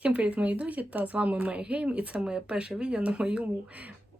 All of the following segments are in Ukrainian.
Всім привіт, мої друзі! Та з вами Мейгейм, і це моє перше відео на моєму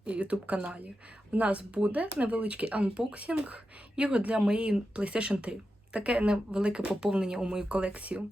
YouTube каналі. У нас буде невеличкий анбоксинг ігор для моєї PlayStation 3. Таке невелике поповнення у мою колекцію.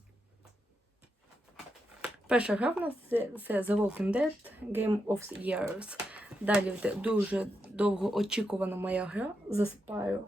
Перша гра в нас це, це The Walking Dead Game of Years. Далі йде дуже довго очікувана моя гра The Spyro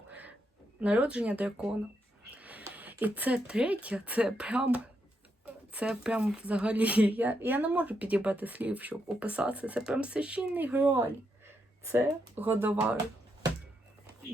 Народження дракона. І це третя, це прям це прям взагалі. Я, я не можу підібрати слів, щоб описати. Це прям священний граль. Це годовар.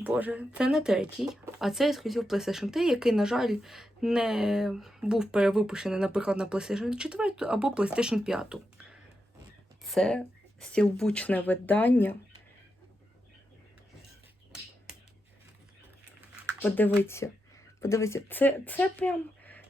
Боже, це не третій, а це ексклюзив PlayStation 3, який, на жаль, не був перевипущений, наприклад, на PlayStation 4 або PlayStation 5. Це стілбучне видання. Подивіться. Подивіться, це, це прям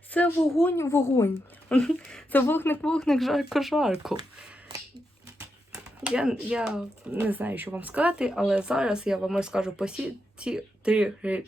це вогонь, вогонь. Це вогник, вогник, жарко, жарко. Я, я не знаю, що вам сказати, але зараз я вам розкажу про всі ці три гри.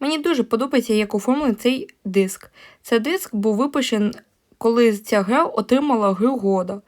Мені дуже подобається, як оформлений цей диск. Цей диск був випущений, коли ця гра отримала гру года.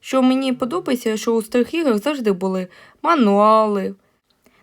Що мені подобається, що у старих іграх завжди були мануали.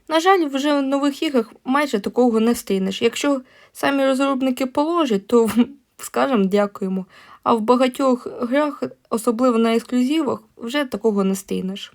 На жаль, вже в нових іграх майже такого не встигнеш. Якщо самі розробники положать, то скажемо дякуємо. А в багатьох грах, особливо на ексклюзивах, вже такого не стигнеш.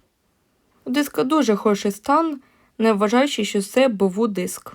У диска дуже хороший стан, не вважаючи, що це БВ диск.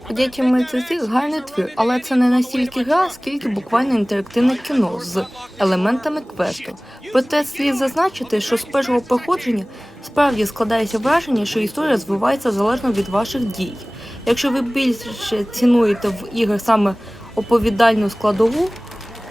Ходячі мертвеці гарний твір, але це не настільки гра, скільки буквально інтерактивне кіно з елементами квесту. Проте слід зазначити, що з першого походження справді складається враження, що історія звивається залежно від ваших дій. Якщо ви більше цінуєте в іграх саме оповідальну складову,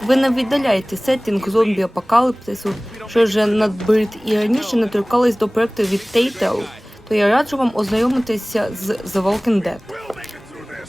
ви не віддаляєте сеттинг зомбі апокаліпсису, що вже надбрид і раніше не торкались до проекту від Telltale, то я раджу вам ознайомитися з The Walking Dead.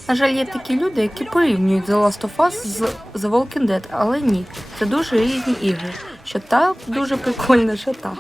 На жаль, є такі люди, які порівнюють The Last of Us з The Walking Dead, але ні, це дуже різні ігри. Що та дуже прикольна, що та.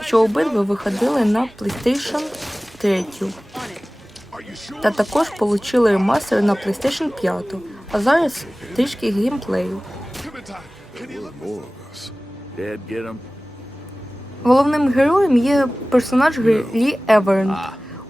Що обидва виходили на PlayStation 3. Та також отримали ремастер на PlayStation 5. А зараз трішки геймплею. Головним героєм є персонаж гри Лі Еверент.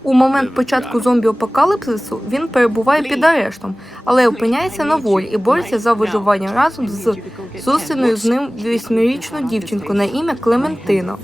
У момент початку зомбі-апокаліпсису він перебуває під арештом, але опиняється на волі і бореться за виживання разом з зустріною з ним вісьмирічну дівчинку на ім'я Клементина.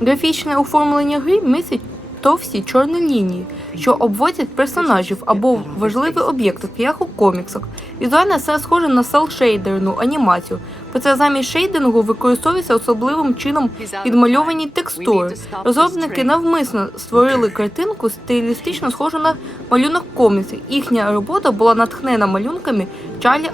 Графічне оформлення гри містить товсті чорні лінії, що обводять персонажів або важливі об'єкти, як у коміксах. Візуально це схоже на селшейдерну анімацію, проте замість шейдингу використовується особливим чином відмальовані текстури. Розробники навмисно створили картинку стилістично схожу на малюнок коміксів. Їхня робота була натхнена малюнками Чарлі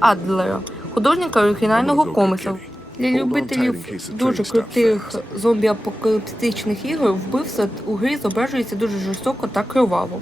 Адлера, художника оригінального коміксу. Для любителів дуже крутих зомбі-апокаліптичних ігор вбивства у грі зображується дуже жорстоко та криваво.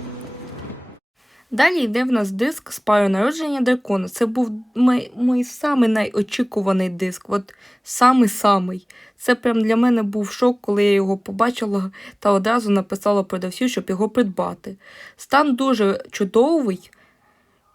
Далі йде в нас диск Spyro народження дракона. Це був мій, мій самий найочікуваний диск. От самий-самий. Це прям для мене був шок, коли я його побачила та одразу написала продавцю, щоб його придбати. Стан дуже чудовий,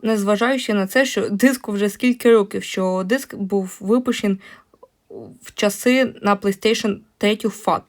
незважаючи на це, що диску вже скільки років, що диск був випущений в часи на PlayStation 3 FAT.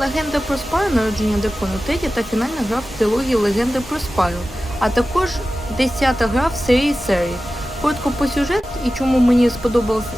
Легенда про Спайро народження дракона третя та фінальна гра в трилогії Легенди про Спайро, а також десята гра в серії серії. Коротко по сюжет і чому мені сподобалася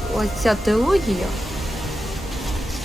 ця трилогія.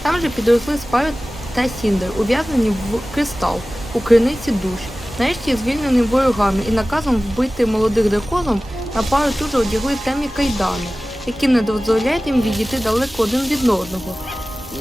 Там же підросли Спайро та Сіндер, ув'язнені в кристал у криниці душ. Нарешті звільнені ворогами і наказом вбити молодих драконом на пару тут же одягли темні кайдани, які не дозволяють їм відійти далеко один від одного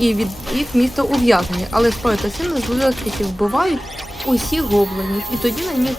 і від їх міста ув'язнення, але Сіндер з легкістю вбивають усіх гоблинів, і тоді на них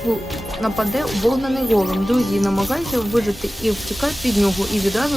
нападе вогнений голем. Друзі намагаються вижити і втікають від нього, і відразу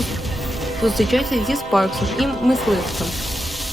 зустрічаються зі Спарксом і мисливцем.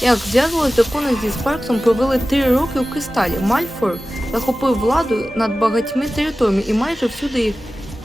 Як зв'язувалися закони зі Спарксом, провели три роки у кристалі. Мальфор захопив владу над багатьми територіями і майже всюди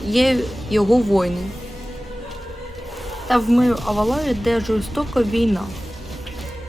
є його воїни. Та в миру Аваларі йде жорстока війна.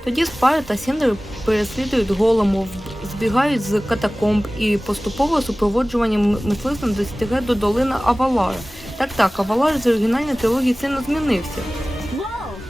Тоді Спайро та Сіндер переслідують голому збігають з катакомб і поступово супроводжуванням мисливцем достигає до долини Авалара. Так так, Авалар з оригінальної трилогії сильно змінився.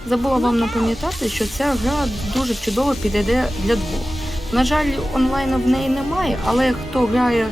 Забула вам напам'ятати, що ця гра дуже чудово підійде для двох. На жаль, онлайну в неї немає, але хто грає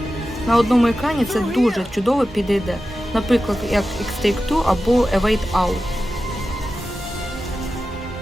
на одному екрані, це дуже чудово підійде. Наприклад, як X-Take-Two або Evade Out.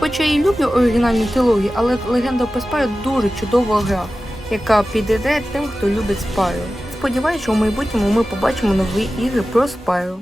Хоча я і люблю оригінальні трилогії, але Легенда про Спайро дуже чудова гра, яка підійде тим, хто любить Спайро. Сподіваюся, що в майбутньому ми побачимо нові ігри про Спайро.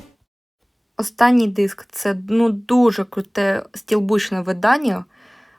Останній диск це ну дуже круте стілбучне видання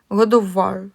God of War.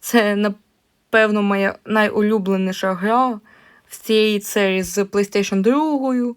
Це, напевно, моя найулюбленіша гра в цієї серії з PlayStation 2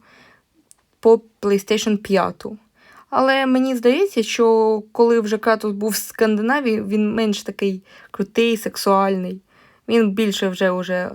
по PlayStation 5. Але мені здається, що коли вже Кратос був в Скандинавії, він менш такий крутий, сексуальний. Він більше вже уже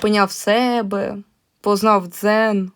поняв себе, познав дзен,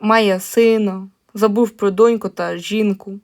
має сина, забув про доньку та жінку.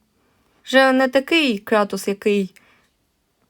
Вже не такий Кратос, який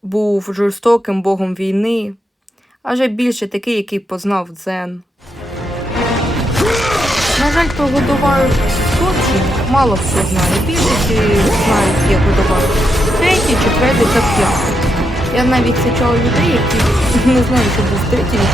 був жорстоким богом війни, а вже більше такий, який познав дзен. На жаль, про мало хто знає. Більшості знають, як годовар. Третій, четвертий та п'ятий. Я навіть зустрічала людей, які не знають, що був третій,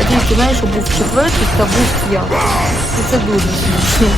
а тільки знають, що був четвертий та був п'ятий. І це дуже смішно.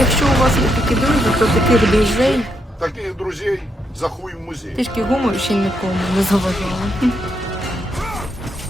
Якщо у вас є такі друзі, то таких друзей Таких друзей за хуй в музей. трішки гумору ще нікому не заважало.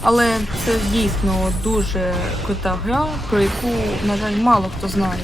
Але це дійсно дуже крута гра, про яку, на жаль, мало хто знає.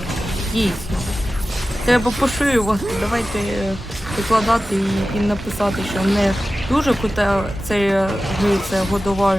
Дійсно. Треба поширювати, давайте е, викладати і, і написати, що не дуже крута серія гри, це годовар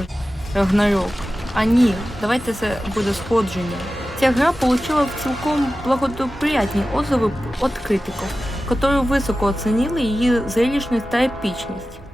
Рагнарьок. А ні, давайте це буде сходження. Ця гра отримала цілком благоприятні отзиви від критиків, які високо оцінили її зрелищність та епічність.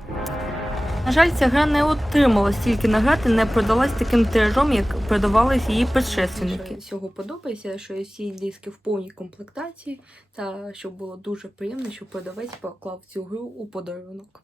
На жаль, ця гра не отримала стільки наград і не продалась таким тиражом, як продавались її предшественники. Всього подобається, що всі диски в повній комплектації, та щоб було дуже приємно, що продавець поклав цю гру у подарунок.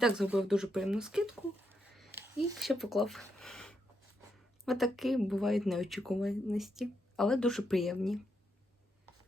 Так зробив дуже приємну скидку і ще поклав. Отакі бувають неочікуваності, але дуже приємні.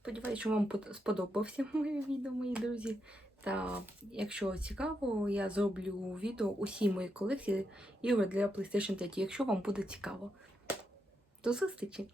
Сподіваюся, що вам сподобався моє відео, мої друзі. Та якщо цікаво, я зроблю відео усі мої колекції ігор для PlayStation 3, якщо вам буде цікаво. До зустрічі!